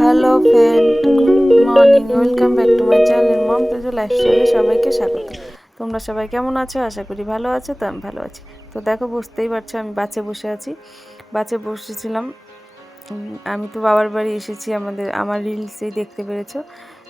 Hello friend good morning welcome back to my channel mom Teju লাইফস্টাইলে সবাইকে স্বাগত। তোমরা সবাই কেমন আছো? আশা করি ভালো আছো, তো আমি ভালো আছি। তো দেখো, বুঝতেই পারছ, আমি বাসে বসে আছি। বাসে বসেছিলাম। আমি তো বাবার বাড়ি এসেছি, আমাদের, আমার রিলসেই দেখতে পেরেছ।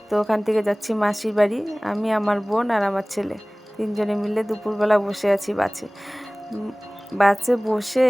তো ওখান থেকে যাচ্ছি মাসির বাড়ি, আমি, আমার বোন আর আমার ছেলে। তিনজনে মিলে দুপুরবেলা বসে আছি বাসে। বাসে বসে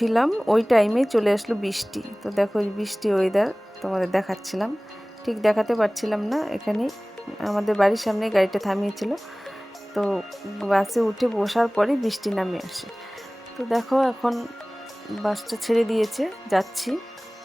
ছিলাম, ওই টাইমে চলে আসলো বৃষ্টি। তো দেখো এই বৃষ্টি ওয়েদার তোমাদের দেখাচ্ছিলাম। ঠিক দেখাতে পারছিলাম না, এখানে আমাদের বাড়ির সামনে গাড়িটা থামিয়েছিল। তো বাসে উঠে বসার পরে বৃষ্টি নামে আসে। তো দেখো এখন বাসটা ছেড়ে দিয়েছে, যাচ্ছি।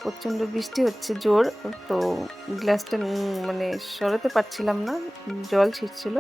প্রচণ্ড বৃষ্টি হচ্ছে, জোর। তো গ্লাসটা মানে সরাতে পারছিলাম না, জল ছিটছিল।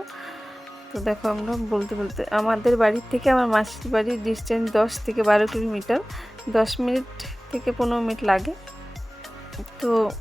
তো দেখো আমরা বলতে বলতে আমাদের বাড়ির থেকে আমার মাসির বাড়ির ডিস্টেন্স দশ থেকে বারো কিলোমিটার, দশ মিনিট থেকে পনেরো মিনিট লাগে। তো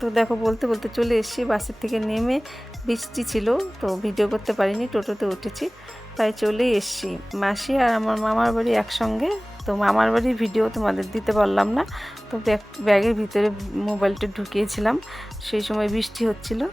তো দেখো বলতে বলতে চলে এসেছি, বাসের থেকে নেমে বৃষ্টি ছিল, তো ভিডিও করতে পারিনি, টোটোতে উঠেছি, তাই চলেই এসেছি। মাসি আর আমার মামার বাড়ি একসঙ্গে, তো মামার বাড়ির ভিডিও তোমাদের দিতে পারলাম না, তো ব্যাগ- ব্যাগের ভিতরে মোবাইলটা ঢুকিয়েছিলাম, সেই সময় বৃষ্টি হচ্ছিল।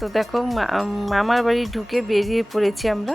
তো দেখো মামার বাড়ি ঢুকে বেরিয়ে পড়েছি আমরা।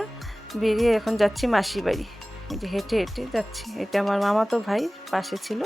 বেরিয়ে এখন যাচ্ছি মাসি বাড়ি। এই যে হেঁটে হেঁটে যাচ্ছি। এটা আমার মামা তো ভাই, পাশে ছিল।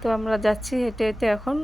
তো আমরা যাচ্ছি হেঁটে হেঁটে এখন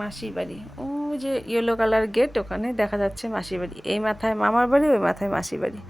মাসির বাড়ি। ওই যে ইয়েলো কালার গেট ওখানে দেখা যাচ্ছে মাসির বাড়ি। এই মাথায় মামার বাড়ি, ওই মাথায় মাসির বাড়ি।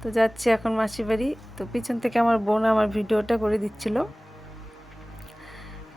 তো যাচ্ছি এখন মাসির বাড়ি। তো পিছন থেকে আমার বোন আমার ভিডিওটা করে দিচ্ছিল।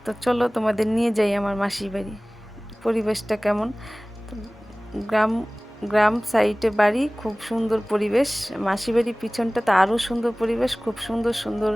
তো চলো তোমাদের নিয়ে যাই আমার মাসির বাড়ি। পরিবেশটা কেমন? তো গ্রাম গ্রাম সাইডে বাড়ি, খুব সুন্দর পরিবেশ। মাসি বাড়ির পিছনটা তো আরও সুন্দর পরিবেশ, খুব সুন্দর সুন্দর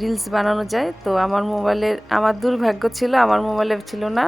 রিলস বানানো যায়। তো আমার মোবাইলের আমার দুর্ভাগ্য ছিল, আমার মোবাইলে ছিল না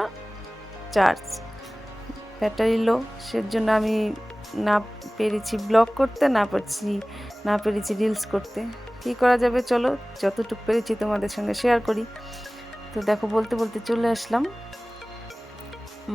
চার্জ ব্যাটারি লো সেজন্য আমি না পেরেছি ব্লগ করতে, না পারছি, না পেরেছি রিলস করতে। কী করা যাবে চলো, যতটুকু পেরেছি তোমাদের সঙ্গে শেয়ার করি। তো দেখো, বলতে বলতে চলে আসলাম।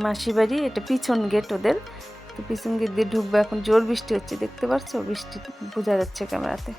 মাসি বাড়ি এটা পিছন গেট ওদের। তো পিছন গেট দিয়ে ঢুকবো, এখন জোর বৃষ্টি হচ্ছে, দেখতে পাচ্ছ বৃষ্টি বোঝা যাচ্ছে ক্যামেরাতে।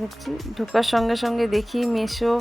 দেখছি, ঢোকার সঙ্গে সঙ্গে দেখি মেশো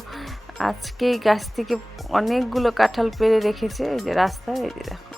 আজকেই গাছ থেকে অনেকগুলো কাঁঠাল পেরে রেখেছে, এই যে রাস্তায়, এই যে দেখো,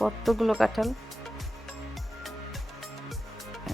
কতগুলো কাঁঠাল।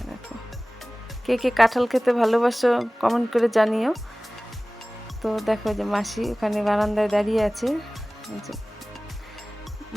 দেখো, কে কে কাঁঠাল খেতে ভালোবাসো কমেন্ট করে জানিও। তো দেখো যে মাসি ওখানে বারান্দায় দাঁড়িয়ে আছে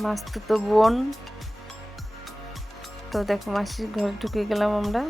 মাস্তুতো বোন। তো দেখো মাসির ঘরে ঢুকে গেলাম আমরা।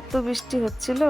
এত বৃষ্টি হচ্ছিল।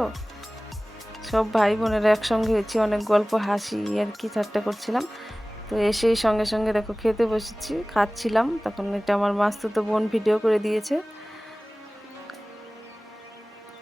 সব ভাই বোনেরা একসঙ্গে হয়েছি, অনেক গল্প, হাসি আর কি ঠাট্টা করছিলাম। তো এসেই সঙ্গে সঙ্গে দেখো খেতে বসেছি, খাচ্ছিলাম। তখন এটা আমার মাস্তুতো বোন ভিডিও করে দিয়েছে।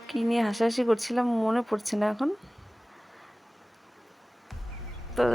কি নিয়ে হাসাহাসি করছিলাম মনে পড়ছে না এখন।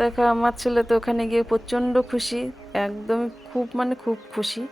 দেখো, আমার ছেলে তো ওখানে গিয়ে প্রচণ্ড খুশি, একদমই খুব মানে খুব খুশি।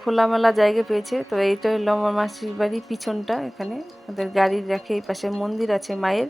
খোলামেলা জায়গা পেয়েছে, তো এইটা হলো আমার মাসির বাড়ি পিছনটা এখানে। ওদের গাড়ির রাখে এই পাশে মন্দির আছে মায়ের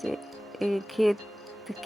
যে এই ক্ষেত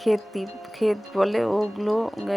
ক্ষেত ক্ষেত বলে ওগুলো,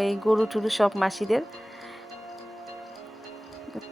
এই গরু টুরু সব মাসিদের।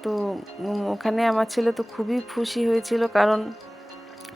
তো ওখানে আমার ছেলে তো খুবই খুশি হয়েছিল, কারণ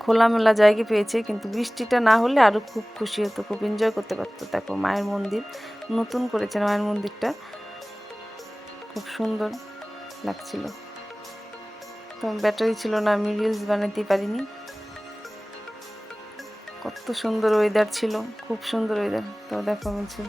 খোলামেলা জায়গা পেয়েছে, কিন্তু বৃষ্টিটা না হলে আরও খুব খুশি হতো, খুব এনজয় করতে পারতো। দেখো, মায়ের মন্দির, নতুন করেছে মায়ের মন্দিরটা। খুব সুন্দর লাগছিল। তো ব্যাটারি ছিল না, আমি রিলস বানাতে পারিনি। কত সুন্দর ওয়েদার ছিল, খুব সুন্দর ওয়েদার তো দেখো, আমি ছে-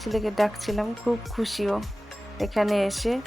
ছেলেকে ডাকছিলাম, খুব খুশিও এখানে এসে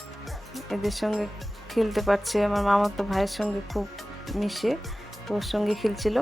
এদের সঙ্গে খেলতে পারছে, আমার মামাতো ভাইয়ের সঙ্গে খুব মিশে। তো ওর সঙ্গে খেলছিল।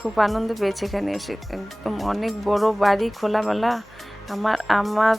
খুব আনন্দ পেয়েছে এখানে এসে। একদম অনেক বড় বাড়ি খোলামেলা। আমার আমার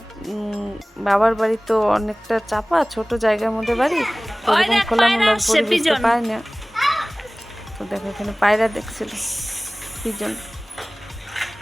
বাবার বাড়ি তো অনেকটা চাপা ছোট জায়গার মধ্যে বাড়ি। তো এরকম খোলামেলার পরিবেশ পায় না। তো দেখো এখানে পায়রা দেখছিল। পিজন।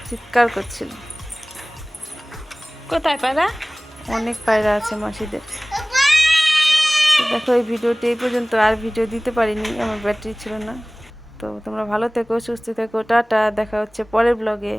চিৎকার করছিল। কোথায় পায়রা? অনেক পায়রা আছে মাসিদের। দেখো এই ভিডিওটি এই পর্যন্ত। আর ভিডিও দিতে পারিনি আমার ব্যাটারি ছিল না। তো তোমরা ভালো থেকো সুস্থ থেকো টাটা দেখা হচ্ছে পরের ব্লগে